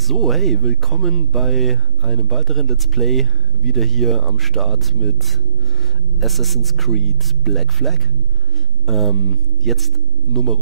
So, hey, willkommen bei einem weiteren Let's Play. Wieder hier am Start mit Assassin's Creed Black Flag. Ähm, jetzt Nummer,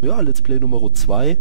ja, Let's Play Nummer 2.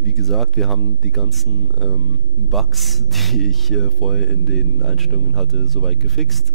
Wie gesagt, wir haben die ganzen ähm, Bugs, die ich äh, vorher in den Einstellungen hatte, soweit gefixt.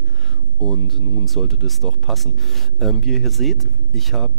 Und nun sollte das doch passen. Ähm, wie ihr hier seht, ich habe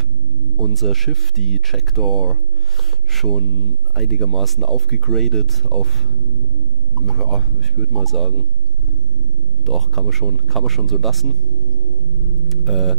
unser Schiff, die Jackdaw, schon einigermaßen aufgegradet auf, ja, ich würde mal sagen, doch, kann man schon, kann man schon so lassen. Äh,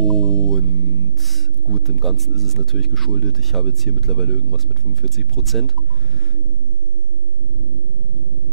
und gut, dem Ganzen ist es natürlich geschuldet. Ich habe jetzt hier mittlerweile irgendwas mit 45 Prozent.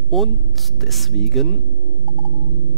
Und deswegen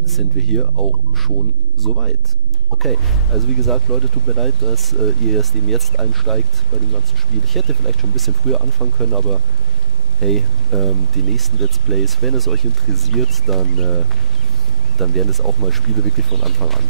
sind wir hier auch schon soweit. Okay, also wie gesagt, Leute, tut mir leid, dass äh, ihr erst eben jetzt einsteigt bei dem ganzen Spiel. Ich hätte vielleicht schon ein bisschen früher anfangen können, aber hey, ähm, die nächsten Let's Plays, wenn es euch interessiert, dann, äh, dann werden es auch mal Spiele wirklich von Anfang an.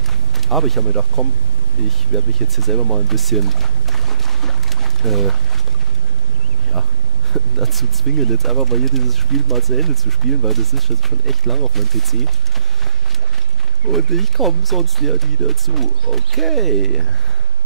Aber ich habe mir gedacht, komm, ich werde mich jetzt hier selber mal ein bisschen äh, ja, dazu zwingen, jetzt einfach mal hier dieses Spiel mal zu Ende zu spielen, weil das ist jetzt schon echt lang auf meinem PC. Und ich komme sonst ja nie dazu. Okay.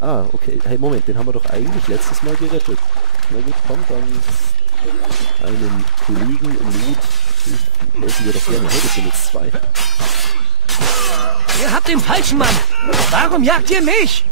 Ah, okay. Hey, Moment, den haben wir doch eigentlich letztes Mal gerettet. Na gut, komm, dann einen Kollegen im Not helfen wir doch gerne. Hey, das sind jetzt zwei. Ihr habt den falschen Mann. Warum jagt ihr mich?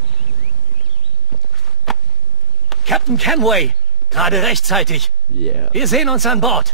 Captain Kenway, gerade rechtzeitig. Yeah. Wir sehen uns an Bord.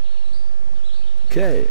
Okay.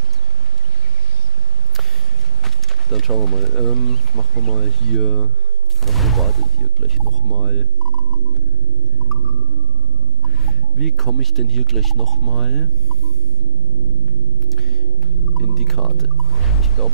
Dann schauen wir mal. Ähm, machen wir mal hier. Was war denn hier gleich nochmal? Wie komme ich denn hier gleich nochmal in die Karte? Ich glaube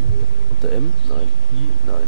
unter M? Nein. I? Nein.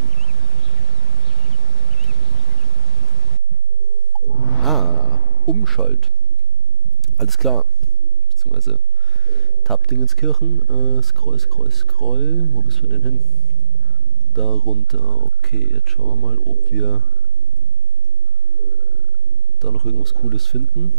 Ah, Umschalt. Alles klar. Beziehungsweise Tab-Dingenskirchen. Äh, scroll, scroll, scroll. Wo bist du denn hin? Darunter. Okay, jetzt schauen wir mal, ob wir da noch irgendwas Cooles finden.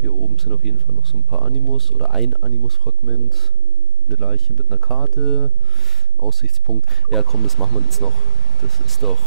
Hier oben sind auf jeden Fall noch so ein paar Animus oder ein Animus-Fragment. Eine Leiche mit einer Karte. Aussichtspunkt. Ja komm, das machen wir jetzt noch. Das ist doch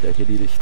gleich erledigt.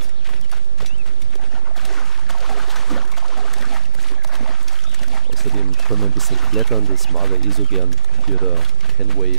Außerdem können wir ein bisschen klettern, das mag er eh so gern. Hier der Kenway.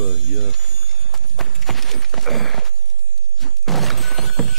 Super, hier.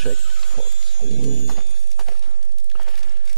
Jackpot.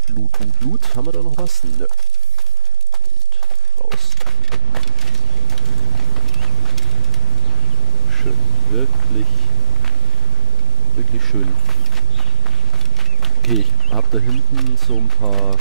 Loot, Loot, Loot. Haben wir da noch was? Nö. Und raus. Schön. Wirklich, wirklich schön. Okay, ich habe da hinten so ein paar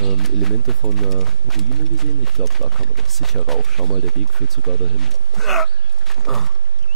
ähm, Elemente von der Ruine gesehen. Ich glaube, da kann man doch sicher rauf. Schau mal, der Weg führt sogar dahin.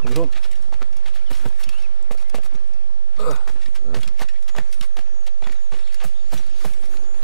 Komm schon. Ja.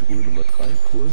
Truhe Nummer 3, cool.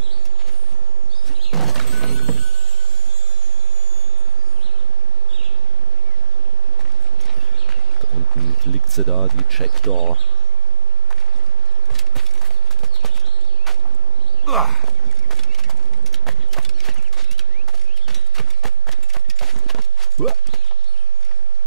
Da sie da, die. Uah.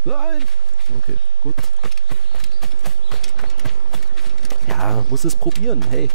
Nein! Okay, gut. Ja, muss es probieren, hey.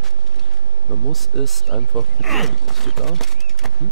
Man muss es einfach probieren. Bist du da? Hm?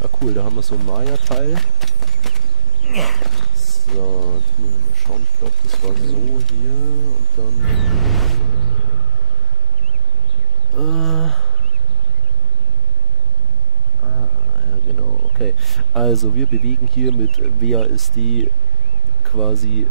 Ja cool, da haben wir so ein Maya-Teil. So, jetzt müssen wir mal schauen. Ich glaube, das war so hier und dann... Äh, ah, ja genau, okay. Also wir bewegen hier mit WASD quasi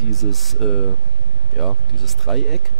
dieses, äh, ja, dieses Dreieck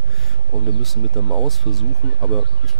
und wir müssen mit der Maus versuchen, aber ich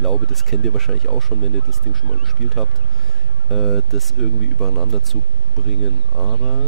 glaube, das kennt ihr wahrscheinlich auch schon, wenn ihr das Ding schon mal gespielt habt, äh, das irgendwie übereinander zu bringen, aber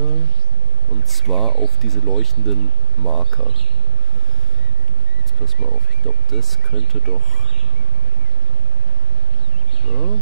und zwar auf diese leuchtenden Marker. pass mal auf. Ich glaube, das könnte doch... Na?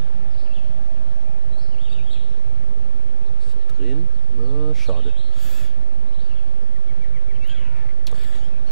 So drehen? Na, schade.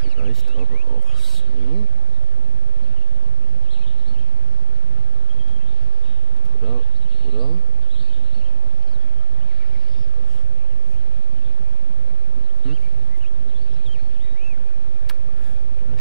Vielleicht aber auch so. Oder? Oder?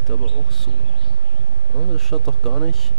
Vielleicht aber auch so. Ah, das schaut doch gar nicht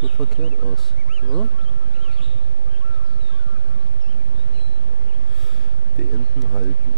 so verkehrt aus. Ja? Beenden halten.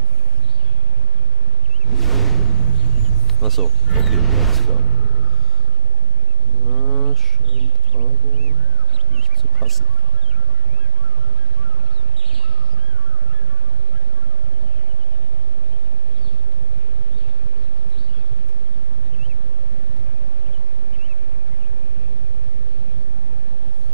Achso, okay, alles klar. Na, scheint aber nicht zu passen.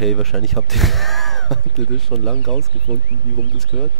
Okay, wahrscheinlich habt ihr, habt ihr das schon lang rausgefunden, wie rum das gehört.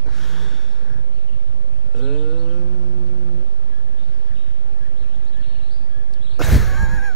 Äh...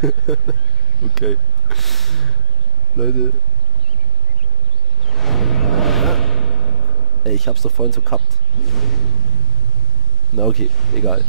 okay. Leute. Ey, ich hab's doch vorhin so gehabt. Na okay, egal.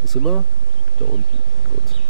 Wo sind wir? Da unten. Gut.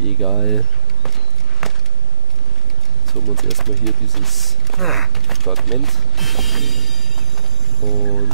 Egal. Jetzt holen wir uns erstmal hier dieses Fragment. Und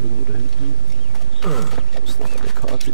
irgendwo da hinten ist noch eine Karte.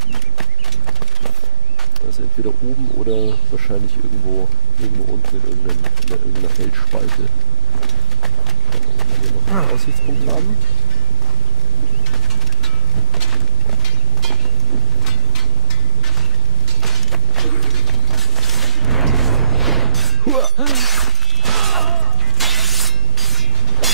Also entweder oben oder wahrscheinlich irgendwo irgendwo unten in, irgendeinem, in irgendeiner Feldspalte. Hier noch einen Aussichtspunkt haben.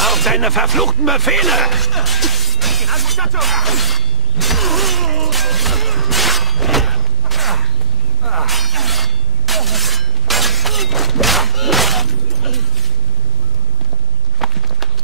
Auf deine verfluchten Befehle!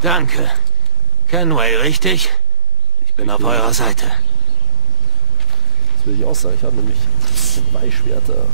Danke. Kenway, richtig? Ich bin auf eurer Seite. Das will ich auch sagen. Ich habe nämlich zwei Schwerter.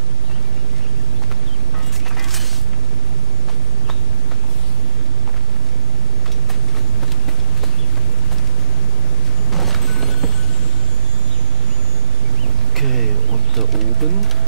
Da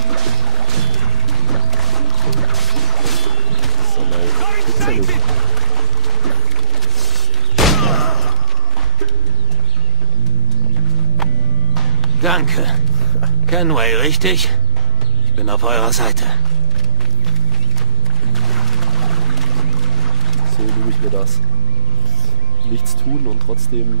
trotzdem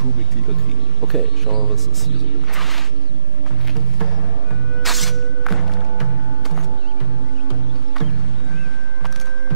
Crewmitglieder kriegen. Okay, schauen wir mal, was es hier so gibt.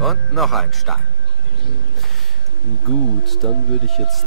Und noch ein Stein. Gut, dann würde ich jetzt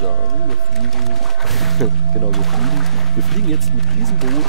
sagen, wir fliegen. genau, wir fliegen. Wir fliegen jetzt mit diesem Boot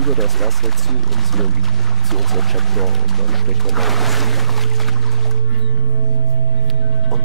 über das Wasser zu unserem zu unserer Chapter und dann stechen wir mal ins und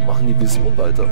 machen die Vision weiter.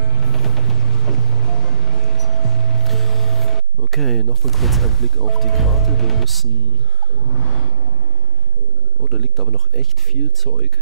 Okay, nochmal kurz ein Blick auf die Karte. Wir müssen. Oh, da liegt aber noch echt viel Zeug.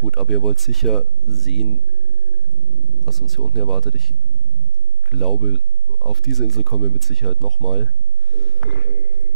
Gut, aber ihr wollt sicher sehen, was uns hier unten erwartet. Ich glaube, auf diese Insel kommen wir mit Sicherheit nochmal.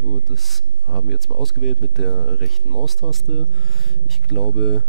Gut, das haben wir jetzt mal ausgewählt mit der rechten Maustaste. Ich glaube,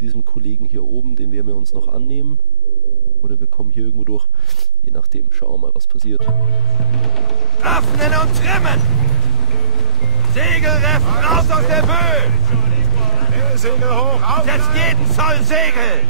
diesem Kollegen hier oben, den werden wir uns noch annehmen. Oder wir kommen hier irgendwo durch. Je nachdem, schauen wir mal, was passiert. Öffnen und trimmen! Segelreff raus aus der Böe! Segel hoch, auf! Setzt jeden Zoll Segel!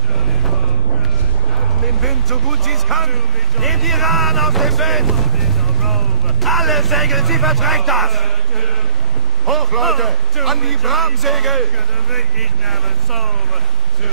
Den Wind so gut sie es kann! Nehmt die Rahn aus dem Wind! Alle Segel, sie verträgt das! Hoch, Leute! An die Bramsegel! Wir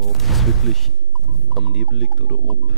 mal, ob es wirklich am Nebel liegt oder ob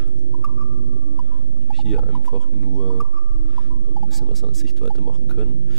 hier einfach nur noch ein bisschen was an Sichtweite machen können.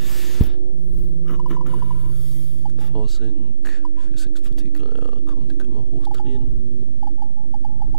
V-Sync, Physics-Partikel, ja komm, die können wir hochdrehen.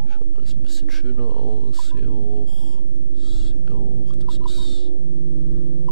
Schaut alles ein bisschen schöner aus. Hier auch, hier auch, das ist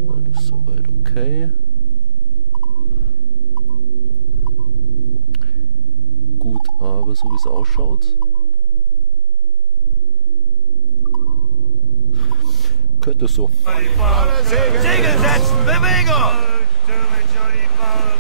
alles soweit okay. Gut, aber so wie es ausschaut, könnte es so. Segel! Setzen! Bewegung!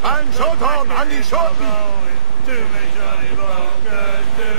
Ein Schothorn an die Schoten! Do me, Johnny Bogan, do.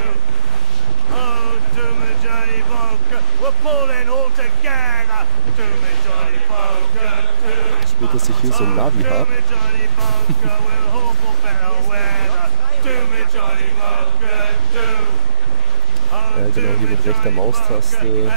Oh, do me, Johnny Bogan. We're pulling all together. Do me, Johnny Bogan, do. Ich will, dass ich hier so ein Navi habe. Ja, genau, hier mit rechter Maustaste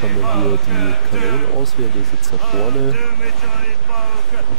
kann man hier die Kanonen auswählen, ist jetzt nach vorne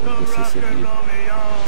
und das ist ja die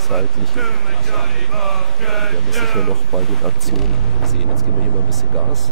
seitliche. Wir werden das sicher noch bald in Aktion sehen. Jetzt geben wir hier mal ein bisschen Gas.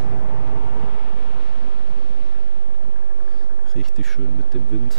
Richtig schön mit dem Wind.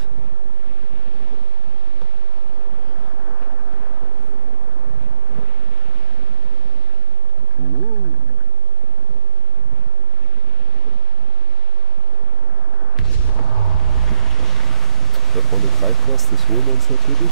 Da vorne treibt was, das holen wir uns natürlich.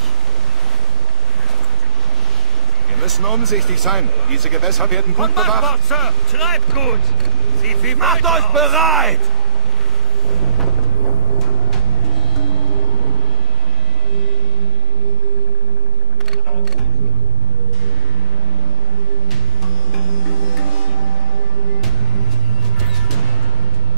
Wir müssen umsichtig sein. Diese Gewässer werden gut bewacht. Sir! Treibt gut! Sieht wie Macht euch aus. bereit!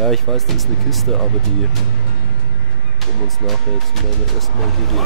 Ja, ich weiß, das ist eine Kiste, aber die um uns nachher jetzt mal erstmal hier den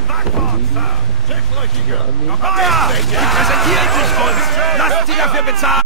Kollegen annehmen. Präsentieren sich uns! Lasst sie dafür bezahlen!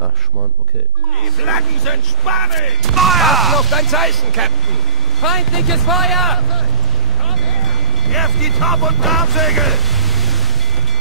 Ach, Schmarrn, okay. Die Flaggen sind spanisch! Feuer! auf dein Zeichen, Captain! Feindliches Feuer! Erst die Top- und Trabsegel!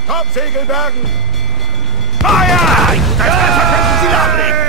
Topsegel bergen! Feuer! Das Wasser könnten sie lahmlegen!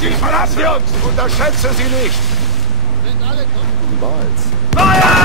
Nicht verlassen sie uns! Unterschätze sie nicht! Niemals. Feuer!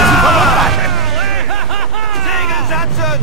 Segel setzen!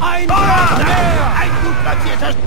Ein Feuer! Ein gut platzierter...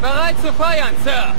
Bereit zu feuern, Sir!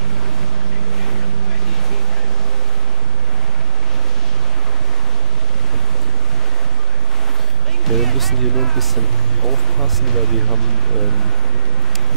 Wir müssen hier nur ein bisschen aufpassen, weil wir haben, ähm,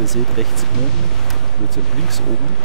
ihr seht rechts oben, sind links oben,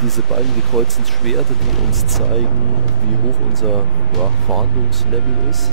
diese beiden gekreuzten Schwerter, die uns zeigen, wie hoch unser ja, Fahndungslevel ist.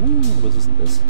Uh, was ist denn das?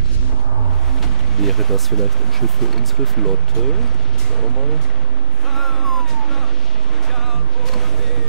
Wäre das vielleicht ein Schiff für unsere Flotte? Schauen wir mal.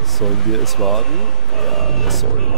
Sollen wir es wagen? Ja, wir sollen.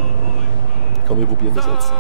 Komm, wir probieren das jetzt.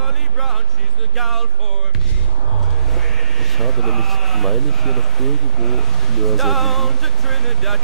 Ich habe nämlich, meine ich, hier noch irgendwo Mörser liegen. Down to Trinidad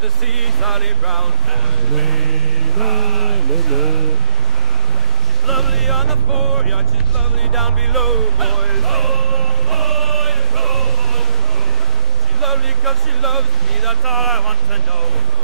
to see Sally Brown. La, la, la. She's lovely on the foreyacht, she's lovely down below, boys. She's lovely cause she loves me, that's all I want to know.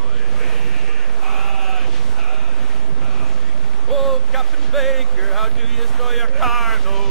Oh, Captain Baker, how do you store your cargo?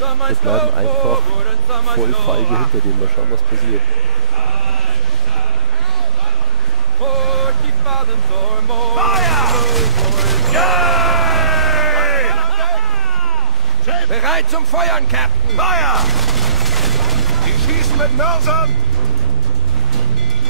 Wir bleiben einfach voll feige hinter dem. Mal schauen, was passiert. Forty fathoms or more. Feuer! Bereit zum Feuern, Captain! Feuer! Die schießen mit Mörsern!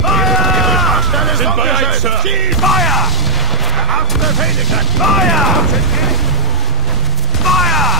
Feuer! Stelle Sind bereit! Sir. Schieß! Feuer! Befehle, Captain! Feuer! Feuer!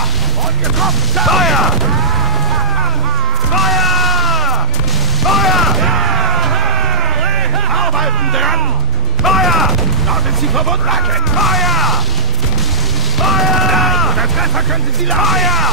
Und getroffen! Feuer! Feuer! Feuer! Arbeiten dran! Feuer! Dort ist die Verbundlake! Feuer! Feuer! Der Treffer könnte sie lassen! Feuer!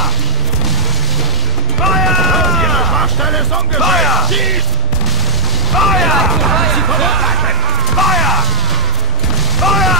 Feuer! Ihre Schwachstelle ist umgestellt! Feuer! Schieß! Feuer! Feuer! Feuer!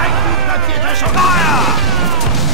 Ein gut platzierter Schuss! Feuer!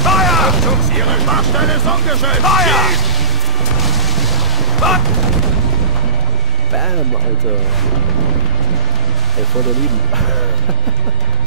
Feuer! Schutz, Ihre Schwachstelle ist umgestellt! Feuer! Bam, Alter. Ey, voll daneben.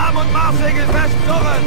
Rahm- und Marssegel festzurren!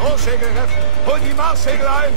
Großsegel retten! Hol die Marssegel ein!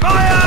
Feuer!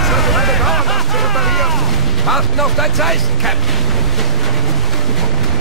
Es wird eine dauern, das zu reparieren! Warten auf dein Zeichen, Captain.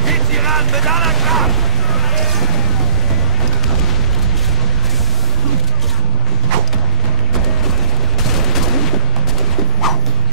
Geht sie ran mit aller Kraft!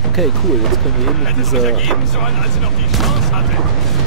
Okay, cool. Jetzt können wir mit Hätte sich dieser, ergeben sollen, als sie noch die Chance hatte.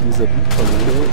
Mit dieser Blutkanone.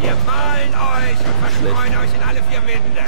Wir malen euch und verstreuen euch in alle vier Winde!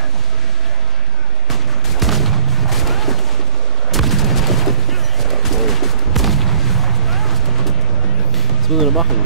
Was müssen wir machen?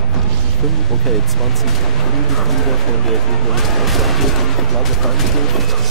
Okay, 20 Crewmitglieder von der gegnerischen Flagge vereinigt.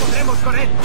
Problemus korrekt!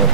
Au.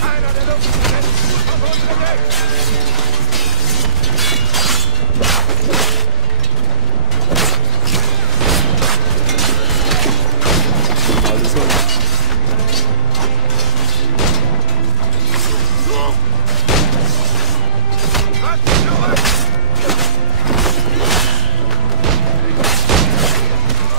Einer der Luftgrenzen auf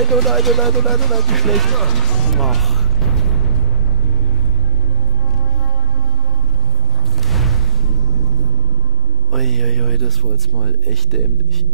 nein, oh nein, oh nein, oh nein, oh nein, wie schlecht. Ach. Uiuiui, das war jetzt mal echt dämlich.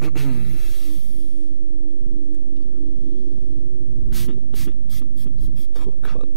oh Gott.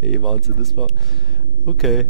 Ey, Wahnsinn, das war... Okay.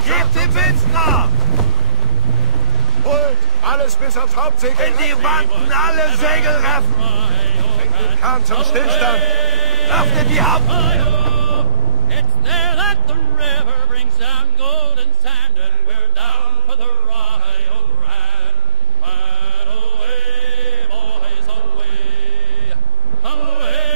Gebt dem Wind nach! Holt alles bis aufs Hauptsegel! In die Wanden alle Segel raffen! Bringt den Kahn zum Stillstand! Öffnet die Haupt...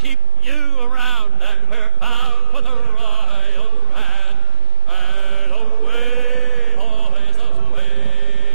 keep you around, and we're bound for the Royal Grand. And away, boys, away,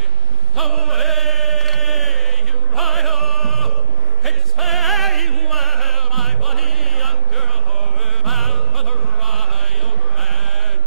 away, you Royal. It's very well, my bunny young girl, for we're bound for the Royal Grand.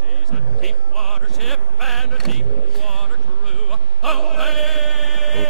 She's a deep water ship and a deep water crew. Away,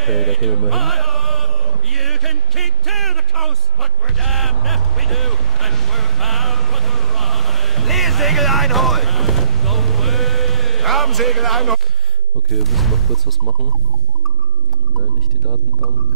Okay, da gehen Royal Leesegel einholen! Rahmsegel einholen! Okay, wir müssen noch kurz was machen. Nein, nicht die Datenbank.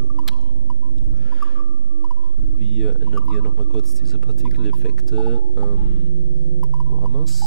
Wir ändern hier nochmal kurz diese Partikeleffekte. Ähm, wo haben wir's?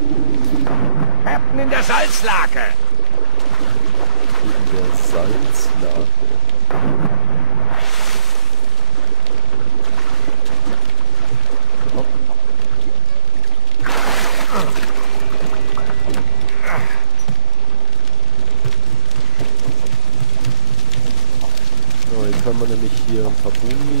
Kann man nämlich hier ein paar Boni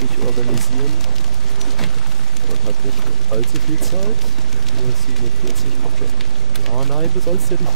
sich organisieren. Man hat nicht allzu viel Zeit. Nur 47, okay. Oh nein, du sollst ja nicht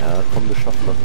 Ja, komm, wir schaffen das.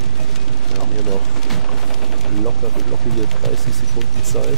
Wir haben hier noch locker, lockige 30 Sekunden Zeit.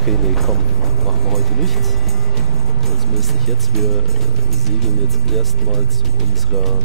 Okay, nee, komm, machen wir heute nicht. Also Zumindest nicht jetzt. Wir äh, segeln jetzt erstmal zu unserer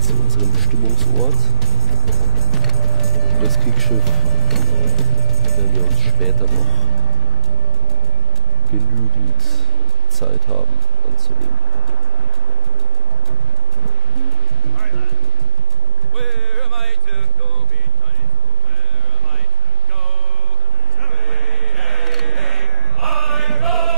zu unserem Bestimmungsort. Das Kriegsschiff werden wir uns später noch genügend Zeit haben anzunehmen.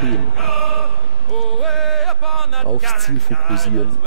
Widerstehen. Aufs Ziel fokussieren.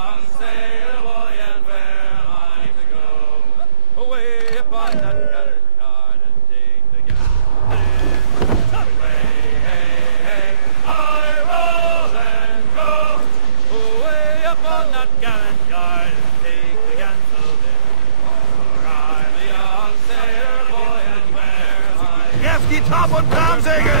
Bramsegel!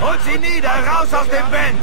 Holt sie nieder, raus aus dem Bend!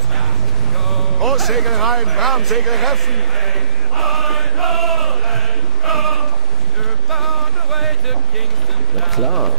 Großsegel rein, Bramsegel reffen! Na klar,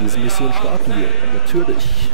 diese Mission starten wir. Natürlich.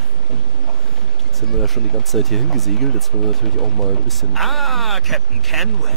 Jetzt sind wir ja schon die ganze Zeit hier hingesegelt. Jetzt wollen wir natürlich auch mal ein bisschen... Ah, Captain Kenway.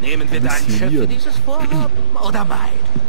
Nehmen wir dein Schiff für dieses Vorhaben oder mein?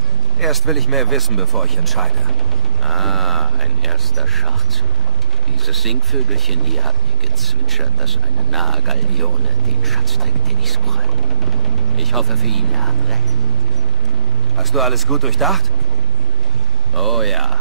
Erst will ich mehr wissen, bevor ich entscheide. Ah, ein erster Schachzug. Dieses Singvögelchen hier hat mir gezwitschert, dass eine nahe Galeone den Schatz trägt, den ich suche. Ich hoffe für ihn, er hat recht. Hast du alles gut durchdacht? Oh ja.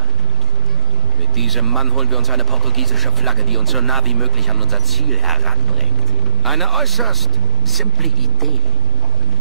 Mit diesem Mann holen wir uns eine portugiesische Flagge, die uns so nah wie möglich an unser Ziel heranbringt. Eine äußerst simple Idee.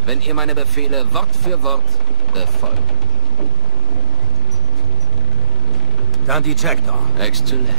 Wenn ihr meine Befehle Wort für Wort befolgt. Dann die Jackdaw. Exzellent.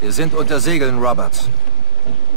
Wir sind unter Segeln, Roberts.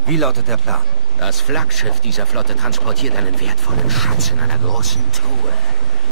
Wie lautet der Plan? Das Flaggschiff dieser Flotte transportiert einen wertvollen Schatz in einer großen Truhe.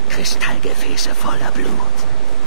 Kristallgefäße voller Blut.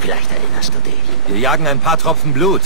Vielleicht erinnerst du dich. Wir jagen ein paar Tropfen Blut.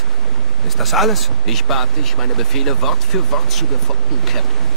Ist das alles? Ich bat dich, meine Befehle Wort für Wort zu befolgen, Captain.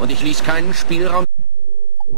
Und ich ließ keinen Spielraum.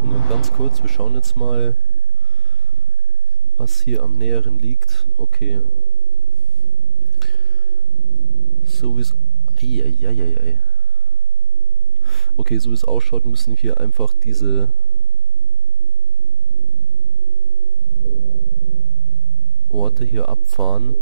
Nur ganz kurz, wir schauen jetzt mal, was hier am näheren liegt. Okay. So wie es... Okay, so wie es ausschaut, müssen wir hier einfach diese... Orte hier abfahren.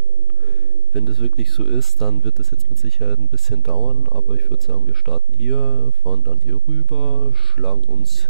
Wenn das wirklich so ist, dann wird es jetzt mit Sicherheit ein bisschen dauern, aber ich würde sagen, wir starten hier, fahren dann hier rüber, schlagen uns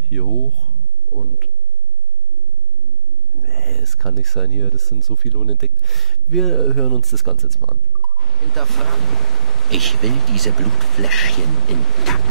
hier hoch und nee, es kann nicht sein hier, das sind so viele unentdeckt. Wir hören uns das Ganze jetzt mal an. hinterfragen. Ich will diese Blutfläschchen intakt.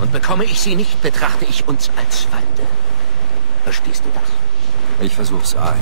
Und bekomme ich sie nicht, betrachte ich uns als Feinde. Verstehst du das? Ich versuch's ein.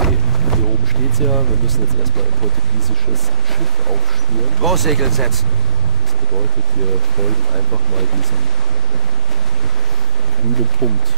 Okay, hier oben steht's ja, wir müssen jetzt erstmal ein portugiesisches Schiff aufspüren. Großsegel setzen. Das bedeutet, wir folgen einfach mal diesem grünen Punkt.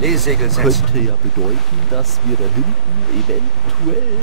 Leesegel setzen. Könnte ja bedeuten, dass wir da hinten eventuell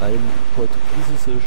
ein portugiesisches,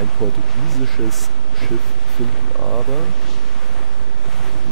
ein portugiesisches Schiff finden, aber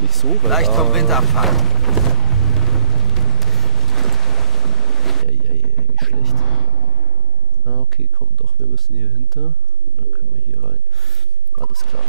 nicht so, weil Leicht vom Wind abfahren. Wie schlecht. Ah, okay, komm doch, wir müssen hier hinter und dann können wir hier rein. Alles klar.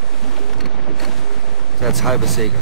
Setz halbes Segel.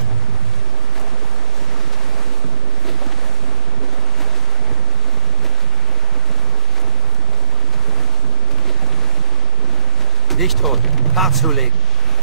Nicht tot. Hart zulegen.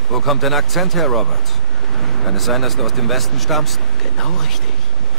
Wo kommt dein Akzent her, Robert? Kann es sein, dass du aus dem Westen stammst? Genau richtig.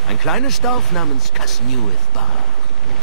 Ein kleines Dorf namens Casnewith Bar.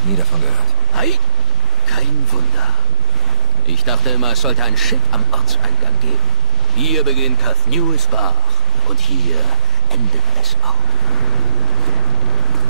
Nie davon gehört. Ei, kein Wunder. Ich dachte immer, es sollte ein Schiff am Ortseingang geben. Hier beginnt Cathnewith Bar und hier endet es auch.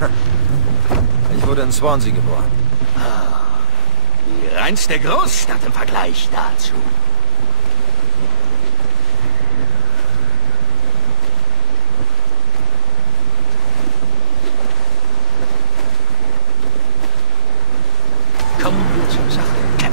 Ich wurde in Swansea geboren. Die reinste Großstadt im Vergleich dazu. Kommen wir zur Sache, Captain.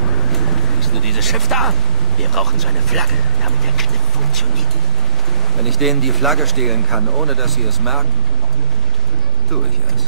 Siehst du dieses Schiff da? Wir brauchen seine Flagge, damit der Kniff funktioniert. Wenn ich denen die Flagge stehlen kann, ohne dass sie es merken, tue ich es.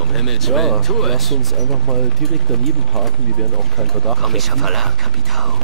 Um Himmels Ja, Willen, tu lass es. uns einfach mal direkt daneben parken, wir werden auch keinen Verdacht Kommissar wecken. Verlag, Capitão.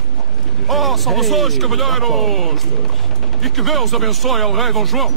Oh, saudações, Hey, cavalheiros! grüßt euch. E que Deus abençoe ao rei Dom João.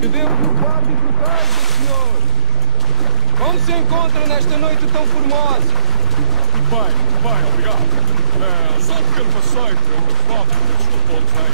Que Deus o guarde e proteja, senhor. Como se encontra nesta noite tão formosa? Bem, bem, obrigado. É, só pequeno passeio entre os fotos destes todos aí.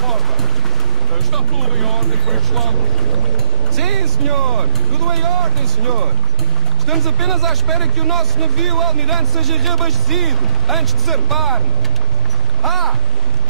Forma. É, Está tudo em ordem por este lado. Sim, senhor. Tudo em ordem, senhor. Estamos apenas à espera que o nosso navio almirante seja reabastecido antes de zarparmos. Ah,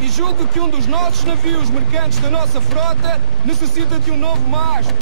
e julgo que um dos nossos navios mercantes da nossa frota necessita de um novo mastro.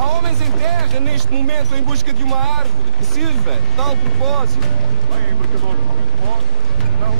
Há homens em terra neste momento em busca de uma árvore que sirva tal propósito. Bem, embarcador, não.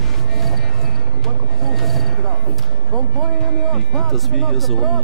Quanto e quantas vigas ou um...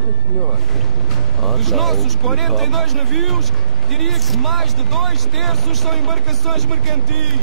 Dos nossos 42 navios, diria que mais de dois terços são embarcações mercantis.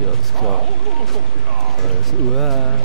Ja, das ist klar. Also, äh.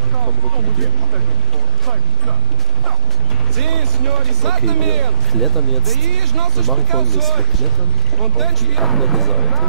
Sim, senhor, Okay, wir exatamente. klettern jetzt. Daí as Wir nossas machen folgendes. Wir precauções. klettern Com auf tantos die virados andere Seite.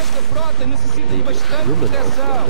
Esta frota necessita de bastante proteção.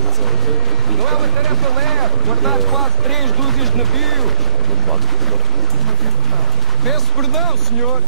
Não é uma tarefa leve, guardar quase três dúzias de navios. Peço perdão, senhor,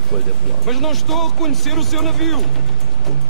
mas não estou a reconhecer o seu navio.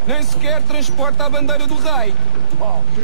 Nem sequer transporta a bandeira do rei. Oh, sim.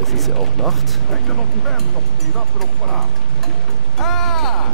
Es ist ja auch Nacht. Ainda não tivemos oportunidade para o reparar. Ah!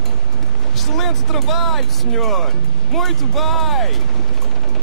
Excelente trabalho, senhor. Muito bem.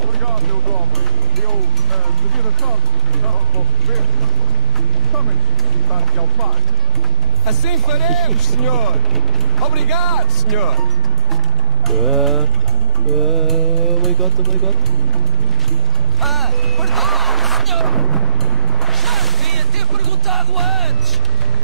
Obrigado, meus homens. Eu eh, devia deixá-los utilizar o vosso governo. Chamem-se militar de alfaz. Assim faremos, senhor. Obrigado, senhor. Äh, äh, oh mein Gott, oh mein Gott. Ah, perdão, senhor! Ah, devia ter perguntado antes!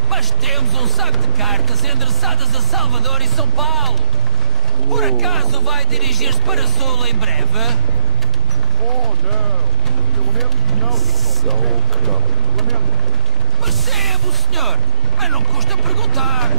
Mas temos um saco de cartas endereçadas a Salvador e São Paulo! Por acaso vai dirigir-se para Sul em breve? Oh, não. Pelo menos não. Knapp. Lamento. Percebo, senhor! Mas não custa perguntar!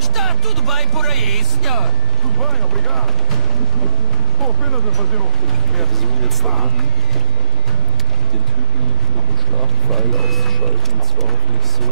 Está tudo bem por aí, senhor? Tudo bem, obrigado. Estou apenas a fazer um den Typen mit dem Schlafpfeil auszuschalten. Und zwar hoffentlich so.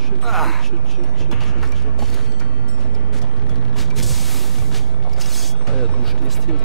Shit, shit, shit, shit, shit, shit, shit. Ah ja, du stehst hier.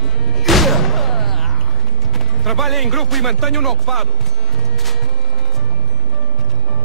Trabalhe em grupo e mantenham-no ocupado.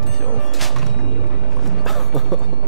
Ich auch.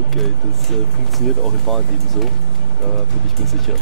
okay, das äh, funktioniert auch im wahren Leben so. Da bin ich mir sicher.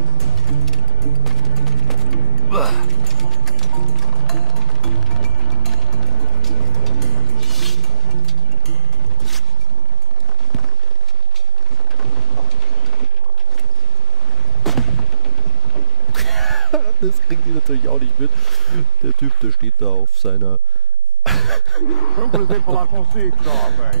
Consigo, jovem.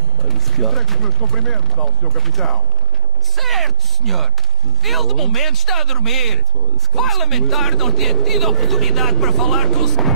Entregue os meus cumprimentos ao seu capitão. Certo, senhor! Ele de momento está a dormir! Vai lamentar não ter tido a oportunidade para falar com o senhor.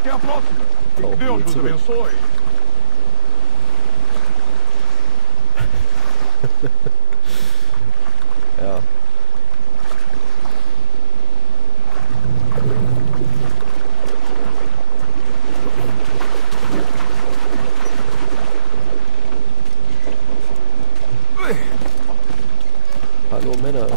Até à próxima. E Auch que Deus vos zurück. abençoe.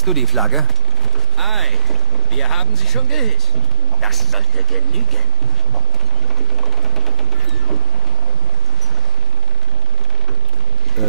Hast du die Flagge? Ei, wir haben sie schon gehisst. Das sollte genügen.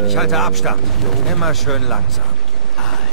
Ich halte Abstand. Immer schön langsam. Ei,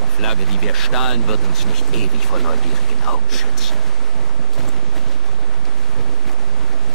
die Flagge, die wir stahlen, wird uns nicht ewig vor neugierigen Augen schützen.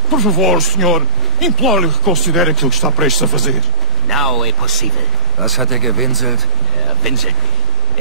Por favor, senhor, imploro-lhe que considere aquilo que está prestes a fazer. Now é possível. Was hat er gewinselt? Er winselt nicht.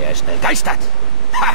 Er ist begeistert. Ha!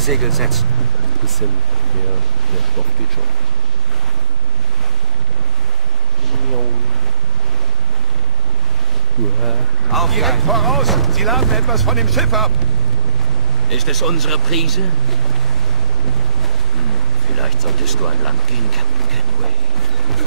Leesegel setzen. Ein bisschen mehr, mehr Stoff geht schon. Uah. Direkt voraus! Sie laden etwas von dem Schiff ab! Ist es unsere Prise? Hm, vielleicht solltest du an Land gehen, Captain Kenway.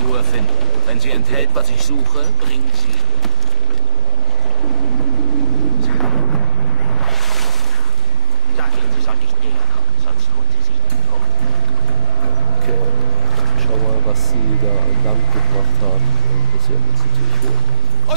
Ruhe finden. Wenn sie enthält, was ich suche, bringt sie.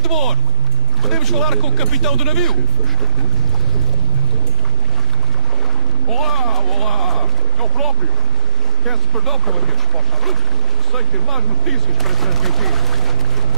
Bordo! Podemos falar com o capitão do navio? Olá, olá! É o próprio. Peço perdão pela minha resposta à dúvida. Sei ter más notícias para transmitir.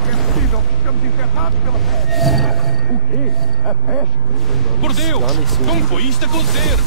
É possível que estamos infectados pela peste. O quê? A peste? Por Deus! Como foi isto acontecer?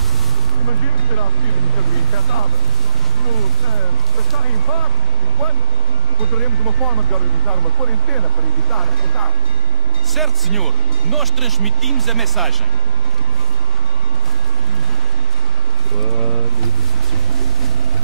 Imagino que terá sido um mercadoria infectada. Nos uh, deixarem em paz, enquanto encontraremos uma forma de organizar uma quarentena para evitar a contágio. Certo, senhor. Nós transmitimos a mensagem.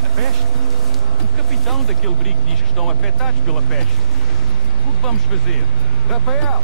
A peste? O capitão daquele brigo diz que estão afetados pela peste. O que vamos fazer? Rafael,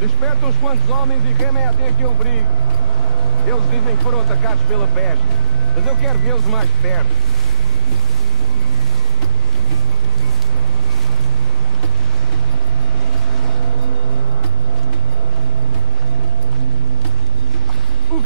desperta uns quantos homens e remem até aquele brigo. Eles dizem que foram atacados pela peste, mas eu quero vê-los mais de perto.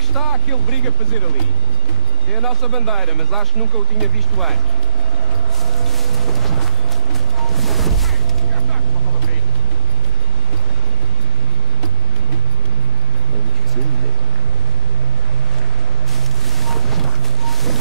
Está aquele brigo a fazer ali? É a nossa bandeira, mas acho que nunca o tinha visto antes.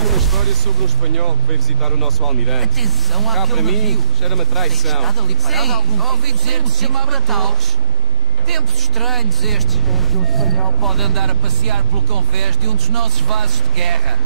Uma história sobre um espanhol que veio visitar o nosso almirante. Atenção Cá àquele para mim, navio. cheira-me a Tem traição. estado ali parado Sim, algum ouvi dizer que se chamava para tal. Torres. Tempos estranhos estes. Um espanhol pode andar a passear pelo convés de um dos nossos vasos de guerra.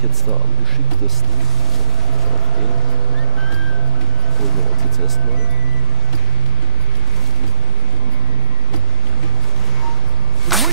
Ich jetzt da am geschicktesten? Den holen wir uns jetzt erstmal.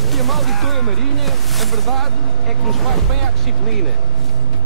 Que a Marinha, a verdade é que nos faz bem à disciplina.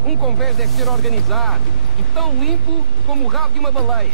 Um convés deve ser organizado e tão limpo como o rabo de uma baleia.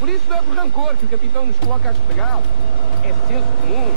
Por isso não é por rancor que o capitão nos coloca a esfregá-lo. É senso comum.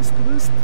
Oh Mist,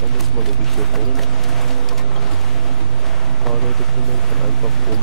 plündern, aber dann schauen wir uns mal, ob ich hier vorne ein paar Leute kann, einfach um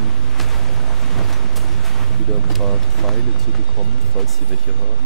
wieder ein paar Pfeile zu bekommen, falls sie welche haben.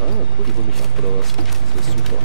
Ah, cool, die holen mich ab oder was? Das ist super.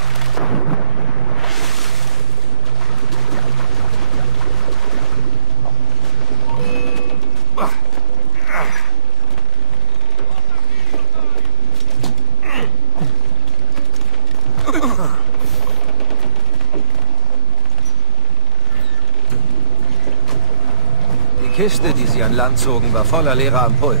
Kiste, die sie an Land zogen, war voller leerer Ampullen.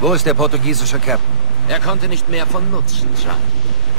Wo ist der portugiesische Captain? Er konnte nicht mehr von Nutzen sein.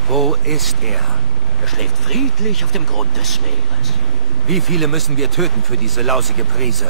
Wo ist er? Er schläft friedlich auf dem Grund des Meeres. Wie viele müssen wir töten für diese lausige Prise?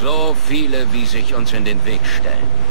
So viele, wie sich uns in den Weg stellen.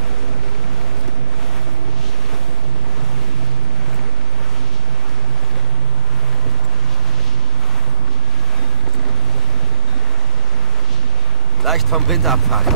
Leicht vom Wind abfallen.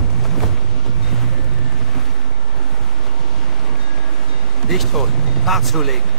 Nicht holen. Fahrt zulegen.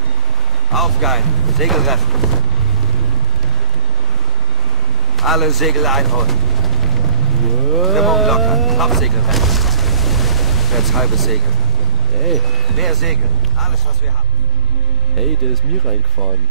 Aufgeilen. Segel reffen. Alle Segel einholen. Stimmung lockern. Hauptsegel reffen. Jetzt halbes Segel. Hey, Mehr Segel. Alles, was wir haben. hey, der ist mir reingefahren.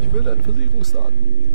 Ich will deine Versicherungsdaten.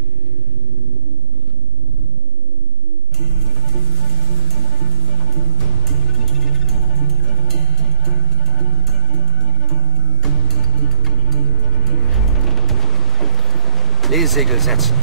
Leesegel setzen.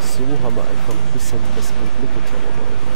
So haben wir einfach ein bisschen besseren Blick unter der Leute.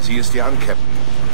Sieh es dir an, Captain.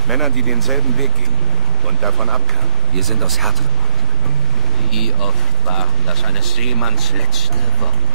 Männer, die denselben Weg gingen und davon abkamen. Wir sind aus Härte. Wie oft waren das eines Seemanns letzte Worte?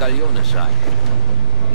Galeone sein.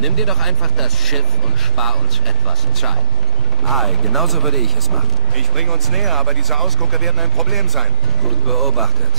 Nimm dir doch einfach das Schiff und spar uns etwas Zeit. Ei, genauso würde ich es machen. Ich bringe uns näher, aber diese Ausgucke werden ein Problem sein. Gut beobachtet.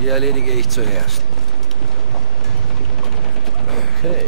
Die erledige ich zuerst. Okay.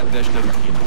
Desta rotina.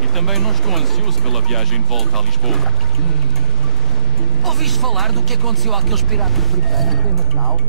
E também não estou ansioso pela viagem de volta a Lisboa. Ouviste falar do que aconteceu àqueles piratas britânicos em Macau?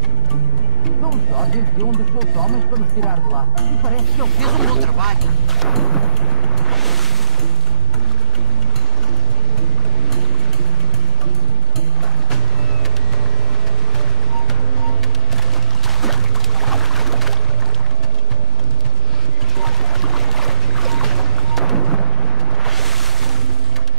Dom Jorge enviou um dos seus homens para nos tirar de lá. E parece que ele fez um bom trabalho.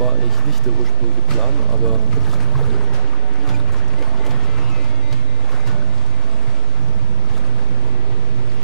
War eigentlich nicht der ursprüngliche Plan, aber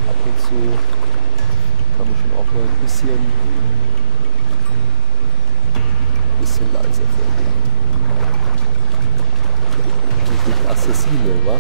ab und zu kann man schon auch mal ein bisschen bisschen leiser werden. Schließlich Assassine, wa?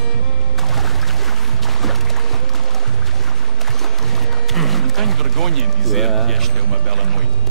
Não tenho vergonha em dizer Ué. que esta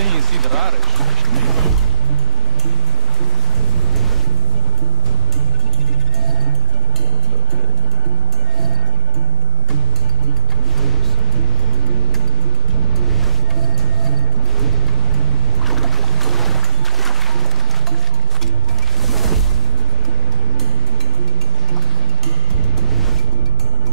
têm sido raras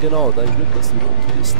genau, dein Glück, dass du wieder umdrehst.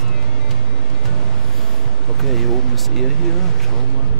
Okay, hier oben ist er hier. Schauen wir mal.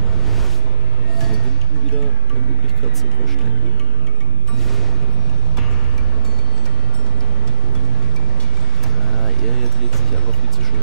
Hier hinten wieder eine Möglichkeit zu verstecken. Ah, er hier dreht sich einfach viel zu schnell.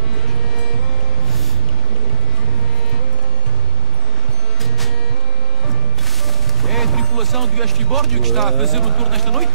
É a tripulação do Esquibórdio que está a fazer o tour nesta noite?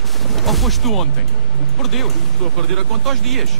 Ou foste ontem? Deus, estou a perder a conta aos dias.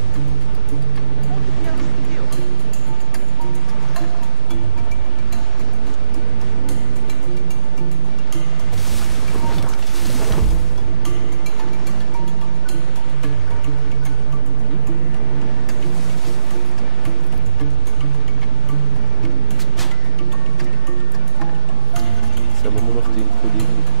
Nur noch den Kollegen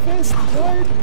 fest? Nein!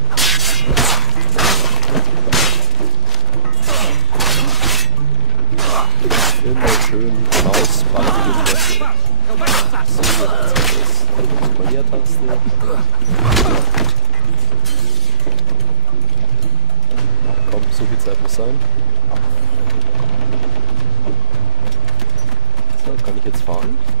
So, kann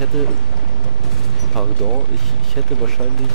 hätte... Pardon, ich, ich hätte wahrscheinlich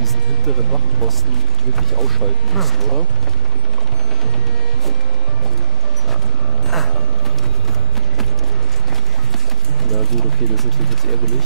diesen hinteren Wachposten wirklich ausschalten müssen, oder? Na gut, okay, das ist natürlich jetzt ärgerlich.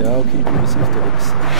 Ja, okay, das hilft ja nichts. hier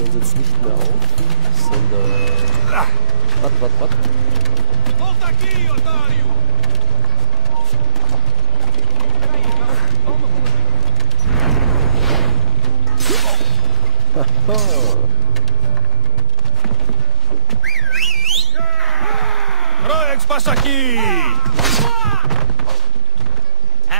wir uns jetzt nicht mehr auf, sondern...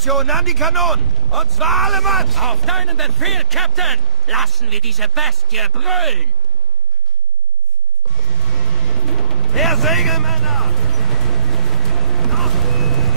Kampfstation, an die Kanonen! Und zwar alle Mann! Auf deinen Befehl, Captain! Lassen wir diese Bestie brüllen! Mehr Segel, Männer! Noch!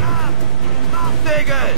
Ja! Noch Segel!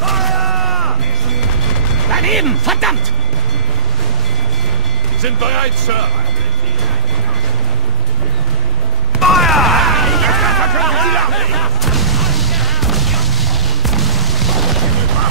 Feuer! Daneben! Verdammt! Sind bereit, Sir!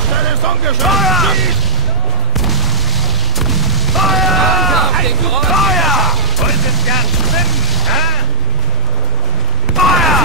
Stelle ist umgeschlagen! Feuer! Feuer! Wollt ihr gern schwimmen, hä? Feuer!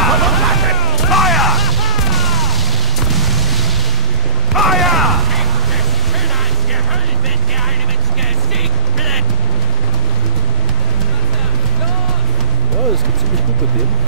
Feuer! Feuer! Ja, es geht ziemlich gut mit dem.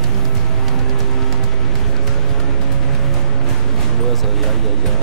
Mörser, ja, ja, ja.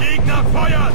Gegner feuert!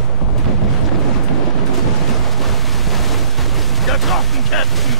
Getroffen, Captain!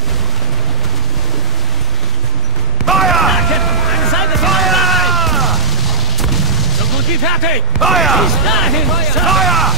Feuer! Seite Feuer! So gut wie fertig! Feuer! Bis dahin, Sir! Feuer!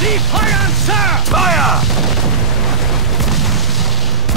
Sie feuern, Sir! Feuer!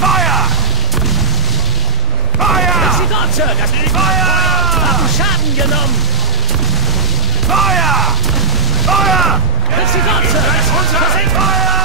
Feuer! Feuer! Sie dort, Sir! Das Feuer! haben Schaden genommen! Feuer! Feuer! Das Sie dort, Sir! Das ist unser Feuer!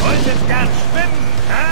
Wollt ihr gern schwimmen, hä?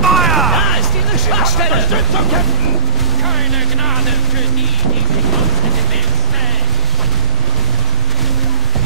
Feuer! Da ist Ihre Schwachstelle! Unterstützung, Captain! Keine Gnade für die, die sich uns in den Weg stellen!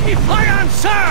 Sie feuern, Sir!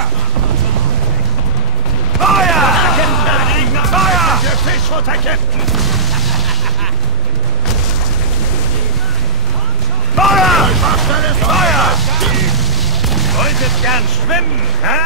Feuer! Gegner Feuer! Für Fischfutter, Captain! Feuer! Schwachstelle ist Feuer! Wollt ihr gern schwimmen, hä?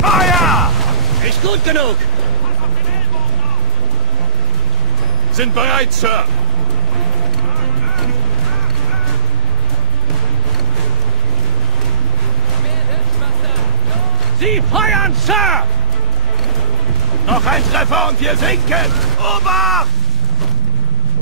Feuer! Nicht gut genug! Sind bereit, Sir! Sie feuern, Sir! Noch ein Treffer und wir sinken! Obacht!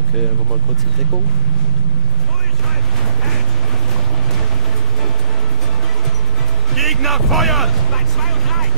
Okay, einfach mal kurz in Deckung. Gegner feuert! Bei zwei und drei!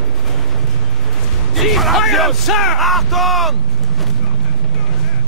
Sie feuern, Sir! Achtung!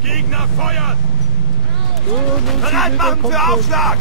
Gegner feuert! Oh, Bereit machen für Aufschlag!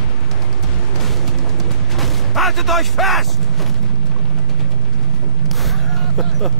Haltet euch fest!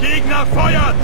Gegner feuern!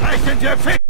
Gleich sind wir fit!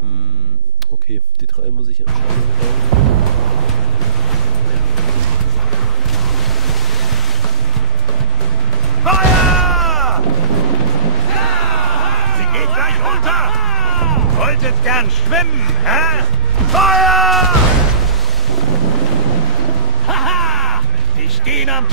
Hm, okay, die drei muss ich entscheiden.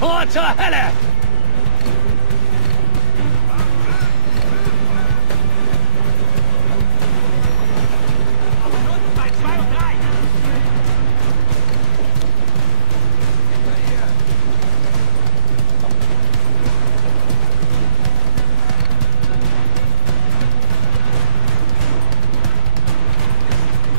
Stehen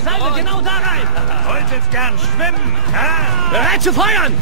Seite Grund. genau da rein! Wolltet gern schwimmen, hä? Bereit zu feuern!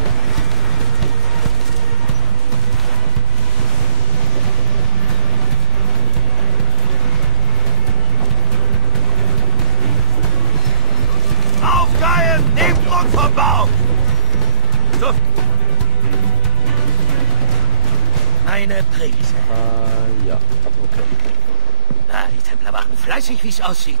Fleißig, wie es aussieht.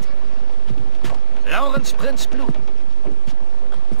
Lawrence Prinz Blut.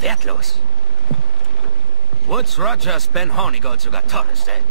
Wertlos. Woods Rogers, Ben Hornigold sogar tolles Geld.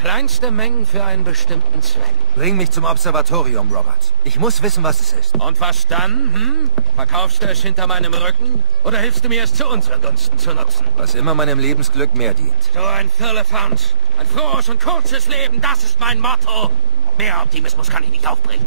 Kleinste Mengen für einen bestimmten Zweck. Bring mich zum Observatorium, Robert. Ich muss wissen, was es ist. Und was dann, hm? Verkaufst du es hinter meinem Rücken? Oder hilfst du mir, es zu unseren Gunsten zu nutzen? Was immer meinem Lebensglück mehr dient. So ein Firlefanz. Ein frohes und kurzes Leben, das ist mein Motto. Mehr Optimismus kann ich nicht aufbringen.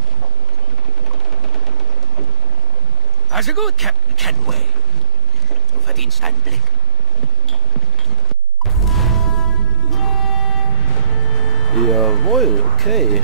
Also gut, Captain Kenway. Du verdienst einen Blick. Jawohl, okay.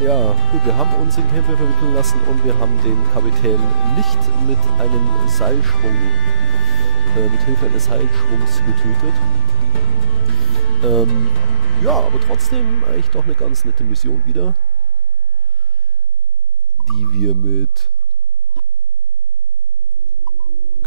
Ja, gut, wir haben uns in Kämpfe verwickeln lassen und wir haben den Kapitän nicht mit einem Seilschwung, äh, mit Hilfe eines Seilschwungs getötet. Ähm, ja, aber trotzdem eigentlich doch eine ganz nette Mission wieder, die wir mit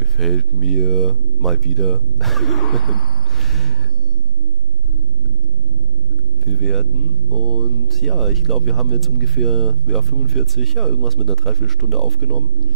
gefällt mir mal wieder bewerten. Und ja, ich glaube, wir haben jetzt ungefähr ja, 45, ja, irgendwas mit einer Dreiviertelstunde aufgenommen.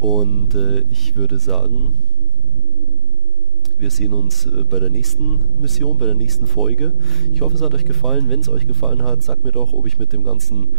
Und äh, ich würde sagen, wir sehen uns äh, bei der nächsten Mission, bei der nächsten Folge. Ich hoffe, es hat euch gefallen. Wenn es euch gefallen hat, sagt mir doch, ob ich mit dem ganzen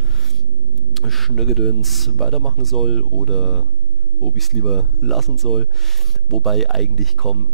Schnöggedöns weitermachen soll oder ob ich es lieber lassen soll. Wobei eigentlich komm,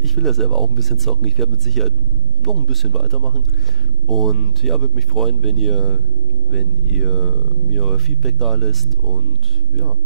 ich will ja selber auch ein bisschen zocken. Ich werde mit Sicherheit noch ein bisschen weitermachen. Und ja, würde mich freuen, wenn ihr, wenn ihr mir euer Feedback da lässt. Und ja,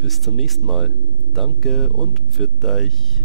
bis zum nächsten Mal. Danke und pfiat euch.